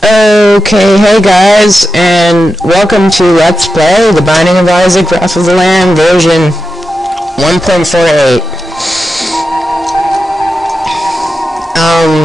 Okay, hey guys, and welcome to Let's Play The Binding of Isaac Wrath of the Lamb version 1.48. Um,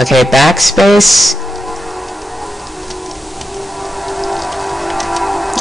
okay, backspace.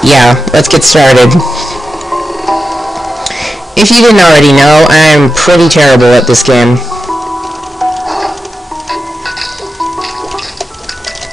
Yeah, let's get started. If you didn't already know, I'm pretty terrible at this game.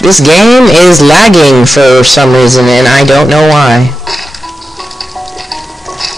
This game is lagging for some reason, and I don't know why.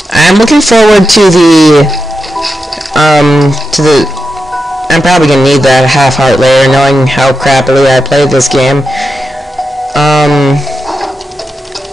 I'm looking forward to the, um, to the, I'm probably gonna need that half heart later, knowing how crappily I played this game. Um,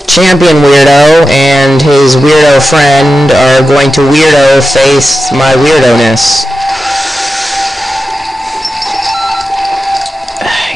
Champion Weirdo and his weirdo friend are going to weirdo face my weirdo-ness.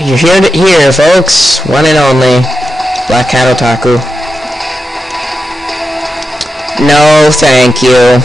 You're here, here, folks. One and only. Black Cat Otaku. No, thank you.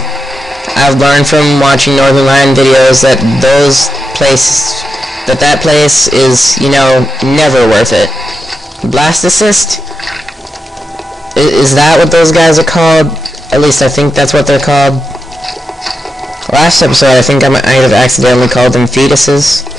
I've learned from watching Northernlion videos that those places, that that place is, you know, never worth it. Blastocyst? Is that what those guys are called? At least I think that's what they're called. Last episode, I think I might have accidentally called them fetuses.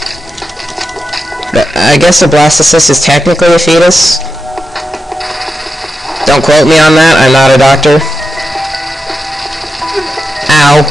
I guess a blastocyst is technically a fetus. Don't quote me on that, I'm not a doctor. Ow.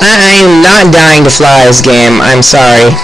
I am not dying to fly this game, I'm sorry.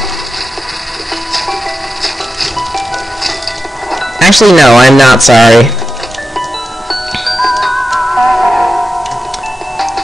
Actually, no, I'm not sorry.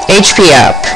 HP up.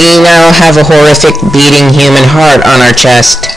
We now have a horrific beating human heart on our chest.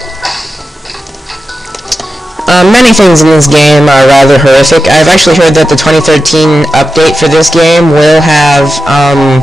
Uh, many things in this game are rather horrific. I've actually heard that the 2013 update for this game will have um,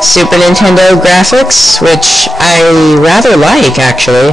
Super Nintendo graphics, which I rather like, actually.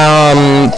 Um,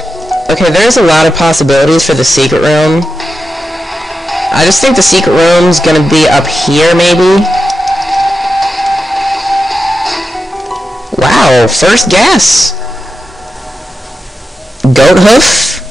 okay, there's a lot of possibilities for the secret room. I just think the secret room's gonna be up here, maybe. Wow, first guess. Goat hoof?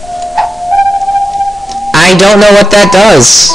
I don't know what that does.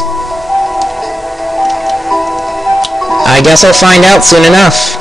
I guess I'll find out soon enough.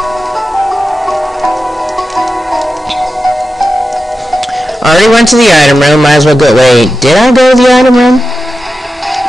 Already went to the item room, might as well go- wait, did I go to the item room?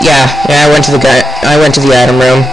Yeah, yeah, I went to the guy- I went to the item room.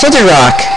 Tinted Rock.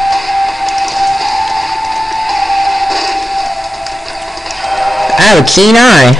I have a keen eye.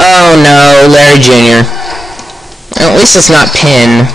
Oh no, Larry Jr. At least it's not Pin.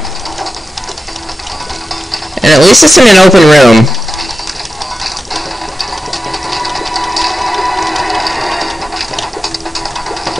And at least it's in an open room.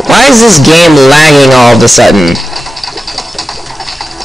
Why is this game lagging all of a sudden?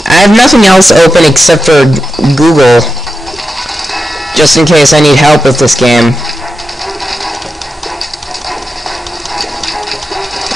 I have nothing else open except for Google. Just in case I need help with this game.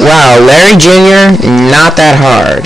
Wow, Larry Jr., not that hard.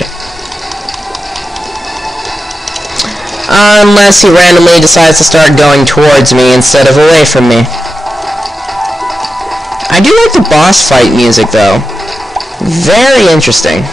Unless he randomly decides to start going towards me instead of away from me. I do like the boss fight music, though. Very interesting.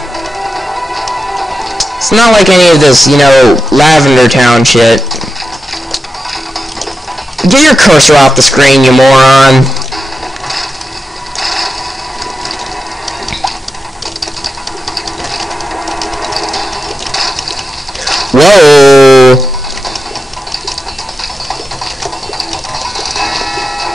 It's not like any of this, you know, Lavender Town shit. Get your cursor off the screen, you moron. Whoa!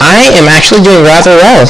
I am actually doing rather well.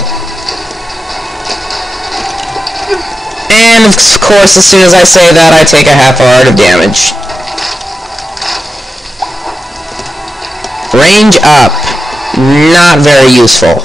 And of course, as soon as I say that, I take a half heart of damage. Range up. Not very useful.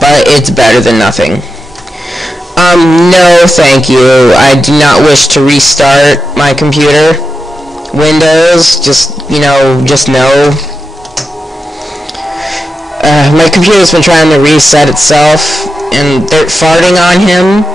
But it's better than nothing. Um, no, thank you. I do not wish to restart my computer. Windows, just, you know, just no. Uh, my computer's been trying to reset itself, and they're farting on him.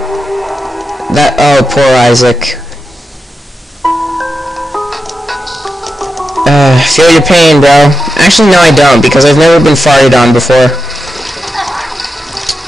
That, oh, poor Isaac. Uh, feel your pain, bro. Actually, no, I don't, because I've never been farted on before.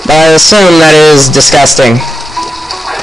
But I assume that is disgusting.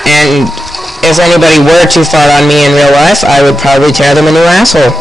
And if anybody were to fart on me in real life, I would probably tear them a new asshole.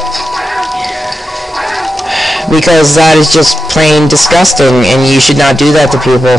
Because that is just plain disgusting, and you should not do that to people.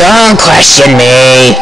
Don't question me!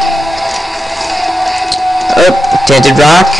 Oh, tinted rock.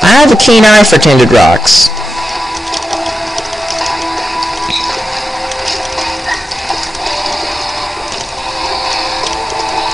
I have a keen eye for tinted rocks.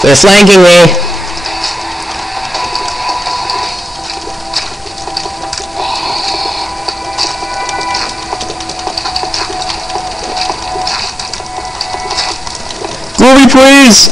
They're flanking me. Movie, please!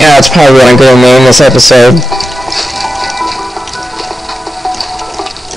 Yeah, that's probably what I'm to name this episode.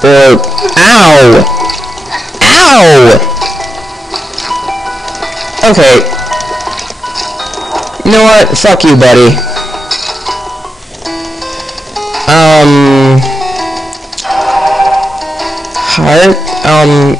Or, ow! Ow! Okay. You know what? Fuck you, buddy. Um... Heart? Um...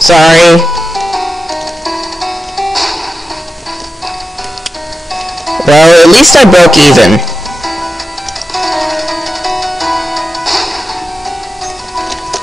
Sorry. Well, at least I broke even.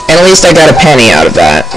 At least I got a penny out of that.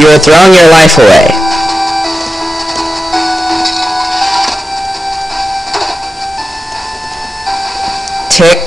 You are throwing your life away. Tick.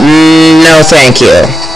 Mm, no, thank you.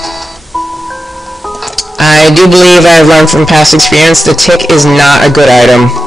I do believe I have learned from past experience the tick is not a good item.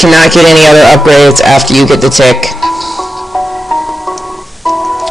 Cannot get any other upgrades after you get the tick.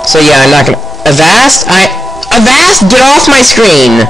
So yeah, I'm not gonna... Avast? I... Avast, get off my screen!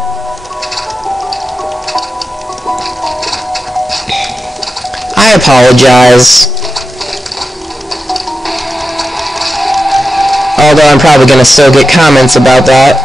I apologize. Although I'm probably gonna still get comments about that.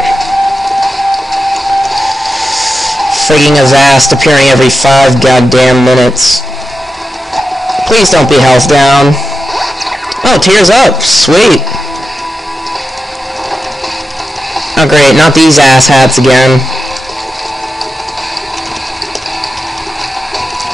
Frigging Avast appearing every five goddamn minutes. Please don't be health down. Oh, tears up. Sweet. Oh great, not these asshats again.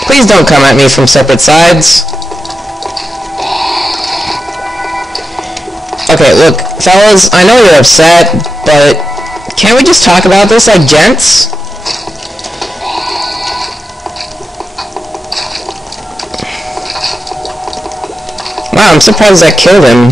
Please don't come at me from separate sides. Okay, look, fellas, I know you're upset, but can't we just talk about this like gents? Wow, I'm surprised that killed him.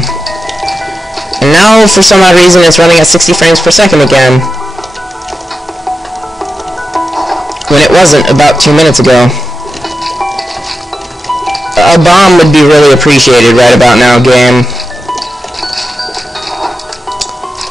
And now, for some odd reason, it's running at 60 frames per second again. When it wasn't about two minutes ago. A bomb would be really appreciated right about now, game.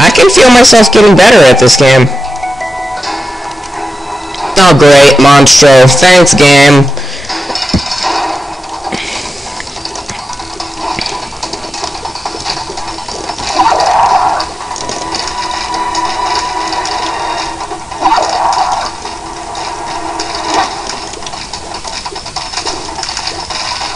I can feel myself getting better at this game. Oh great, Monstro. Thanks, game.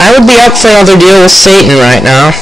I would be up for another deal with Satan right now.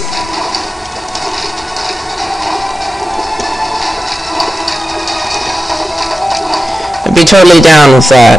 I'd be totally down with that.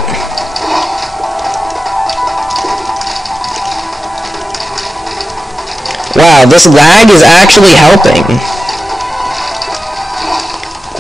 Wow, this lag is actually helping.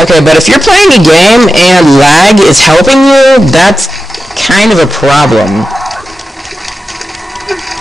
Okay, but if you're playing a game and lag is helping you, that's kind of a problem.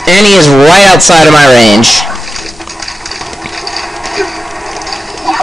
And he is right outside of my range.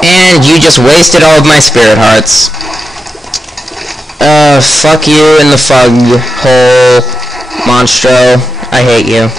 And you just wasted all of my spirit hearts. Uh, fuck you in the fug hole. Monstro. I hate you.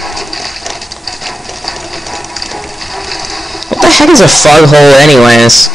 What the heck is a fog hole anyways?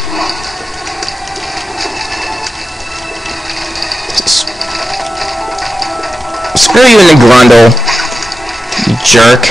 Screw you in the grundle. Jerk.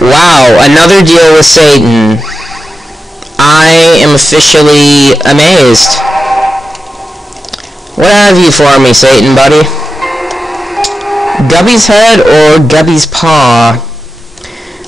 Wow, another deal with Satan. I am officially amazed. What have you for me, Satan, buddy? Guppy's head or Guppy's paw?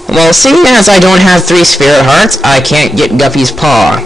Well, seeing as I don't have three spirit hearts, I can't get Guppy's paw.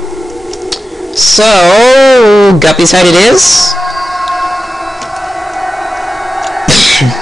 So, Guppy's head it is?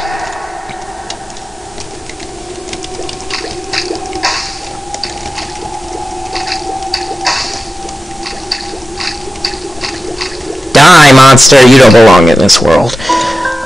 Die, monster, you don't belong in this world.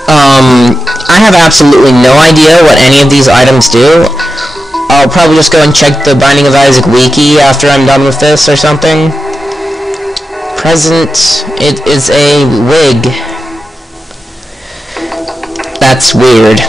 Um, I have absolutely no idea what any of these items do. I'll probably just go and check the Binding of Isaac wiki after I'm done with this or something. Present, it is a wig. That's weird.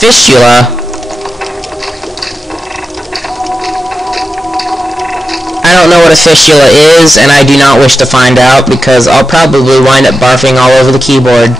Fistula. I don't know what a fistula is, and I do not wish to find out, because I'll probably wind up barfing all over the keyboard.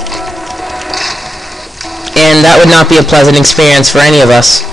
And that would not be a pleasant experience for any of us.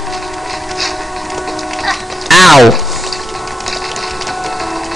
Ow!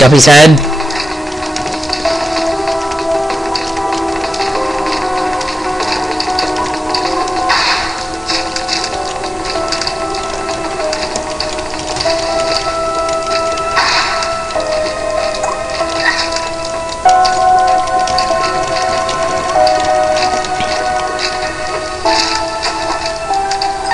Guppy's head.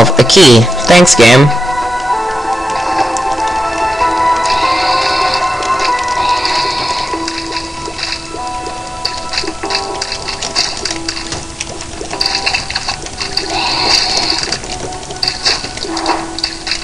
A key. Thanks, game.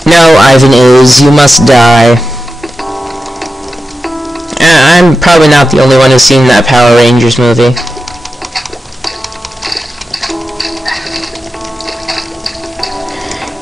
No, Ivan Ooze, you must die. Uh, I'm probably not the only one who's seen that Power Rangers movie.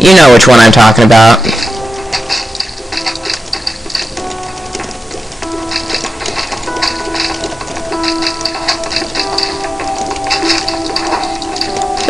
You know which one I'm talking about.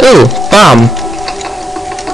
Ooh, bomb.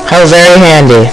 How very handy.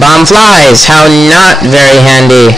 Bomb flies, how not very handy.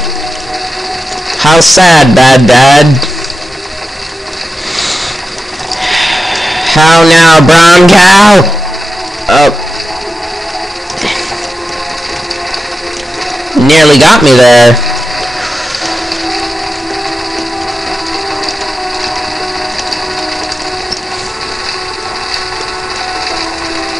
How sad, bad dad. How now, brown cow? Nearly got me there.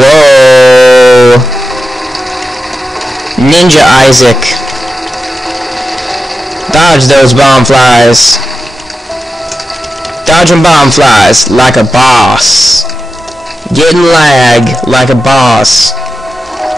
Whoa. Ninja Isaac. Dodge those bomb flies. Dodging bomb flies like a boss. Getting lag like a boss.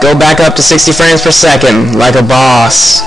Go back up to 60 frames per second like a boss.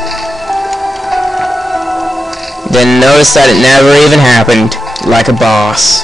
Then notice that it never even happened like a boss.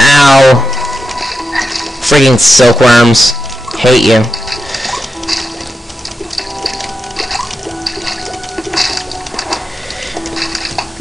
Ow. Freaking silkworms. Hate you.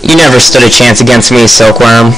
You never stood a chance against me, Silkworm.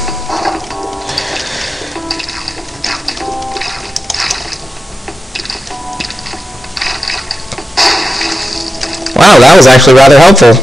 Wow, that was actually rather helpful.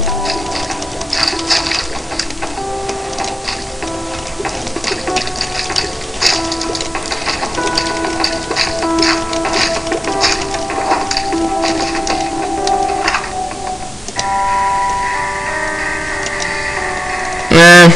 Nah,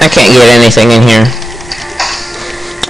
I can't get anything in here.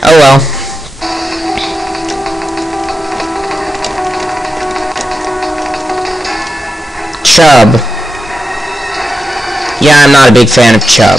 Oh well. Chub. Yeah, I'm not a big fan of Chub.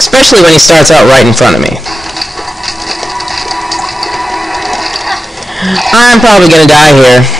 Especially when he starts out right in front of me. I'm probably gonna die here.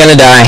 Gonna die.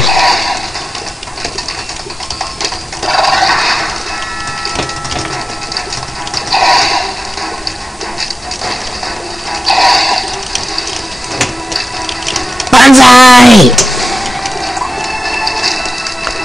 Banzai!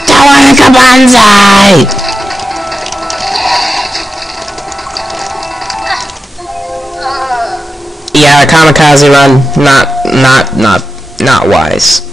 Tawaraka Banzai! Yeah, kamikaze run, not, not, not, not wise.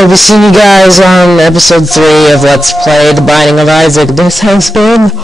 We'll see you guys on episode 3 of Let's Play The Binding of Isaac. This has been...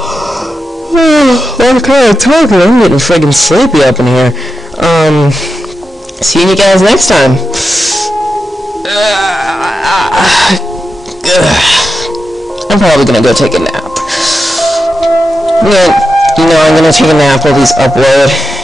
Oh, I'm kind of talking. I'm getting friggin' sleepy up in here. Um, see you guys next time. I'm probably gonna go take a nap. Yeah, you know, I'm gonna take a nap while these upload.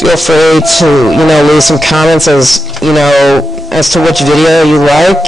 Feel free to, you know, leave some comments as, you know, as to which video you like.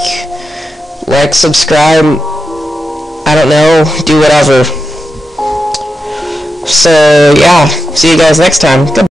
Like, subscribe, I don't know, do whatever. So, yeah, see you guys next time. Goodbye.